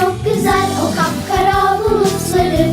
çok güzel o kapkara bulutları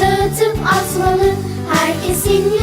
Dağıtıp atmalı. Herkesin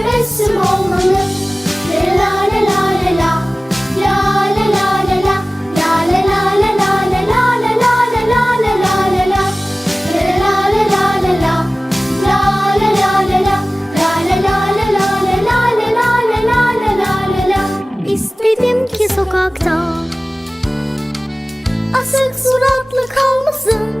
razão.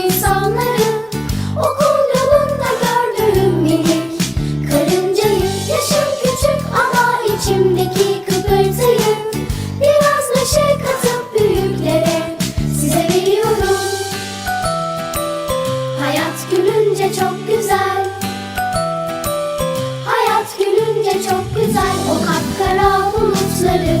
görünce çok güzel o kapkara bulutları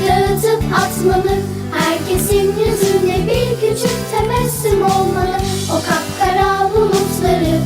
Dağıtıp atmalı. Herkesin yüzünde bir küçük tebessüm olmalı. O kapkara bulutları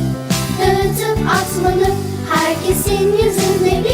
dağıtıp atmalı. Herkesin yüzünde bir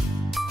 you.